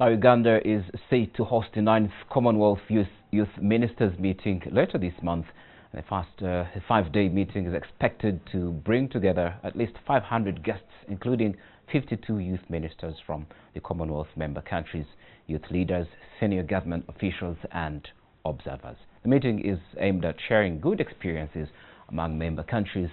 Now, Uganda is set to host the ninth Commonwealth Youth, Youth Ministers meeting later this month. The first uh, five-day meeting is expected to bring together at least 500 guests, including 52 youth ministers from the Commonwealth member countries, youth leaders, senior government officials, and observers. The meeting is aimed at sharing good experiences among member countries,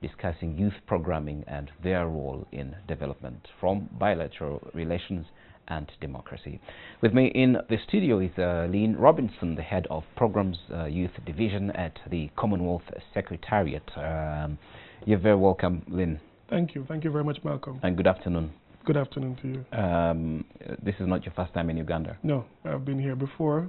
discussing youth programming and their role in development, from bilateral relations and democracy. With me in the studio is uh, Layne Robinson, the head of Programs uh, Youth Division at the Commonwealth Secretariat. Um, you're very welcome, Layne. Thank you. Thank you very much, Malcolm. And good afternoon. Good afternoon to you. Um, this is not your first time in Uganda? No, I've been here before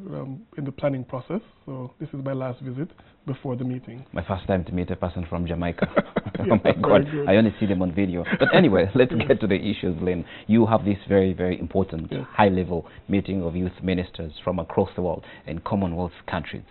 um, in the planning process, so this is my last visit before the meeting. My first time to meet a person from Jamaica. oh my God, I only see them on video. But anyway, let's get to the issues, Layne. You have this very, very important yes. high-level meeting of youth ministers from across the world in Commonwealth countries.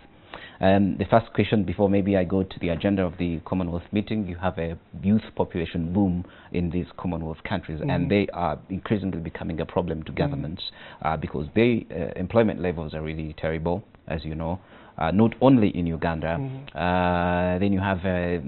Um, the first question, before maybe I go to the agenda of the Commonwealth meeting, you have a youth population boom in these Commonwealth countries, mm. and they are increasingly becoming a problem to mm. governments mm. uh, because their uh, employment levels are really terrible, as you know. Uh, not only in Uganda, mm. then you have uh,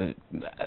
uh,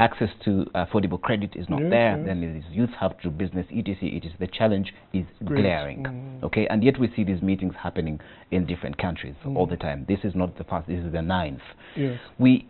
access to affordable credit is not there, then it is youth help through business, etc. It is the challenge is Great. glaring. Mm. Okay, and yet we see these meetings happening in different countries mm. all the time. This is not the first, this is the ninth. Yes. We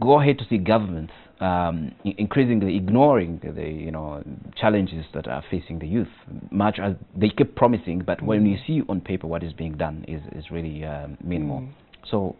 go ahead to see governments um, increasingly ignoring the you know challenges that are facing the youth, much as they keep promising, but mm. when you see on paper what is being done is, is really um, minimal. Mm. So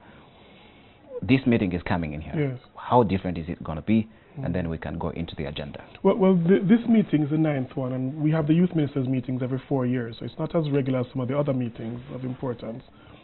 this meeting is coming in here. Yes. How different is it going to be? And then we can go into the agenda. Well, well th this meeting is the ninth one, and we have the youth ministers meetings every four years, so it's not as regular as some of the other meetings of importance.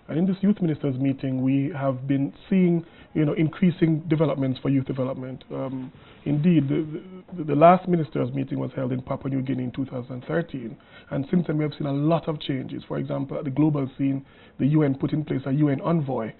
And in this youth ministers meeting, we have been seeing, you know, increasing developments for youth development. Um, indeed, the, the, the, last ministers meeting was held in Papua New Guinea in 2013, and since then we have seen a lot of changes. For example, at the global scene, the UN put in place a UN envoy.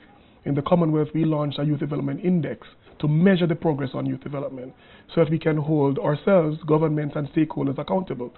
In the Commonwealth, we launched a youth development index to measure the progress on youth development so that we can hold ourselves, governments and stakeholders accountable.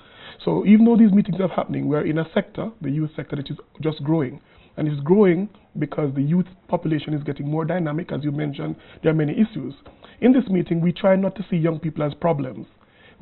So even though these meetings are happening, we're in a sector, the youth sector, that is just growing. And it's growing because the youth population is getting more dynamic. As you mentioned, there are many issues. In this meeting, we try not to see young people as problems.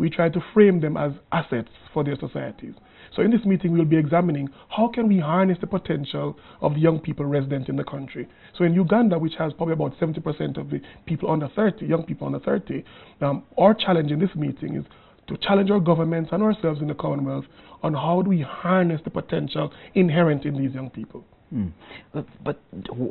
We try to frame them as assets for their societies. So in this meeting, we'll be examining how can we harness the potential of the young people resident in the country. So in Uganda, which has probably about 70% of the people under 30, young people under 30, um, our challenge in this meeting is to challenge our governments and ourselves in the Commonwealth on how do we harness the potential inherent in these young people. Mm. But, but,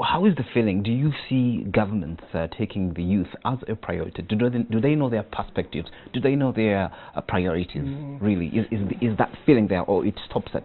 how is the feeling? Do you see governments uh, taking the youth as a priority? Do they, do they know their perspectives? Do they know their uh, priorities? Mm. Really, is, is, is that feeling there, or it stops at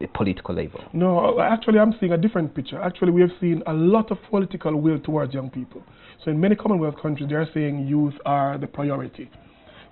the political level? No, actually, I'm seeing a different picture. Actually, we have seen a lot of political will towards young people. So in many Commonwealth countries, they are saying youth are the priority.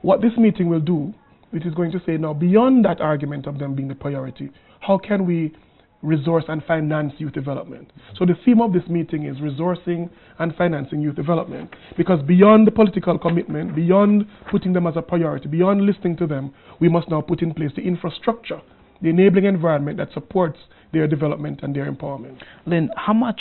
What this meeting will do, it is going to say now beyond that argument of them being the priority, how can we resource and finance youth development. So the theme of this meeting is resourcing and financing youth development because beyond the political commitment, beyond putting them as a priority, beyond listening to them, we must now put in place the infrastructure, the enabling environment that supports their development and their empowerment. Layne, how much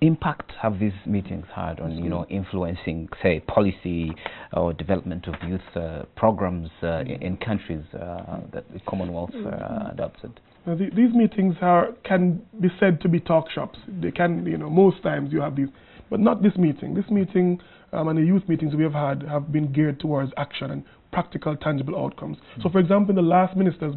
impact have these meetings had on, you know, influencing, say, policy or development of youth uh, programs uh, in, in, countries uh, that the Commonwealth uh, adopted? Now, the, these meetings are, can be said to be talk shops. They can, you know, most times you have these, but not this meeting. This meeting um, and the youth meetings we have had have been geared towards action and practical, tangible outcomes. Mm -hmm. So, for example, in the last ministers'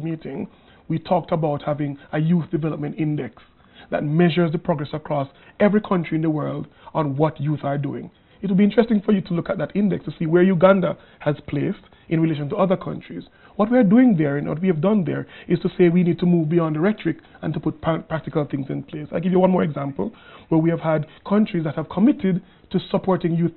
meeting, we talked about having a youth development index that measures the progress across every country in the world on what youth are doing. It will be interesting for you to look at that index to see where Uganda has placed in relation to other countries. What we are doing there and what we have done there is to say we need to move beyond the rhetoric and to put practical things in place. I'll give you one more example where we have had countries that have committed to supporting youth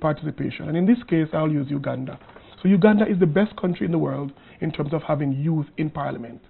participation. And in this case, I'll use Uganda. So Uganda is the best country in the world in terms of having youth in parliament.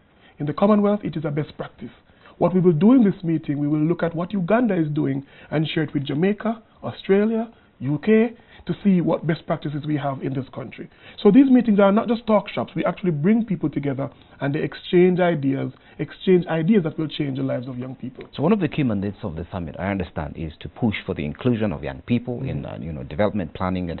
In the Commonwealth, it is a best practice. What we will do in this meeting, we will look at what Uganda is doing and share it with Jamaica, Australia, UK, to see what best practices we have in this country. So these meetings are not just talk shops. We actually bring people together and they exchange ideas, exchange ideas that will change the lives of young people. So one of the key mandates of the summit, I understand, is to push for the inclusion of young people mm -hmm. in uh, you know development planning and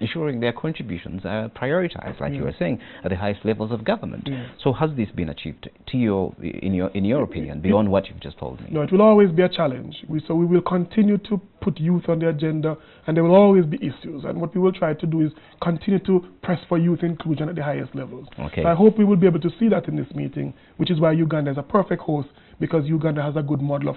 ensuring their contributions are prioritized, like you were saying, at the highest levels of government. So has this been achieved to your in your in your opinion beyond what you've just told me? No, it will always be a challenge. We, so we will continue to put youth on the agenda, and there will always be issues. And what we will try to do is continue to press for youth inclusion at the highest levels. Okay. So I hope we will be able to see that in this meeting, which is why Uganda is a perfect host because Uganda has a good model of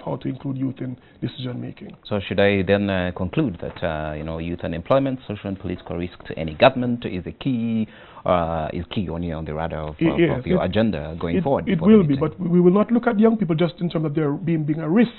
how to include youth in decision making. So should I then uh, conclude that uh, you know youth unemployment, social and political risk to any government is a key uh, is key on, on the radar of, of, yes, of your agenda going it, forward? It will be, but we will not look at young people just in terms of their being, being a risk.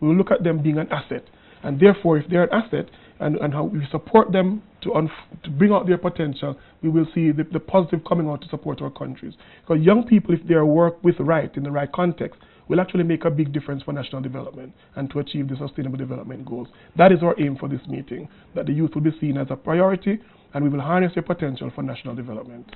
We will look at them being an asset. And therefore, if they're an asset, and, and how we support them to, to bring out their potential, we will see the, the positive coming out to support our countries. Because young people, if they are worked with right, in the right context, will actually make a big difference for national development and to achieve the sustainable development goals. That is our aim for this meeting, that the youth will be seen as a priority and we will harness their potential for national development.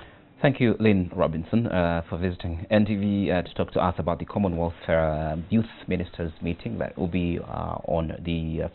Thank you, Layne Robinson, uh, for visiting NTV uh, to talk to us about the Commonwealth uh, Youth Ministers meeting that will be uh, on the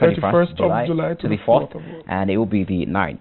31st uh, July, July to the 4th, and it will be the 9th.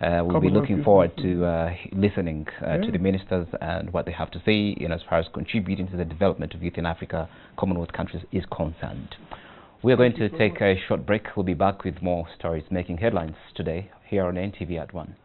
Uh, we'll be looking forward to uh, listening uh, yeah. to the ministers and what they have to say in as far as contributing to the development of youth in Africa, Commonwealth countries is concerned. We are going to take a short break. We'll be back with more stories making headlines today here on NTV at 1.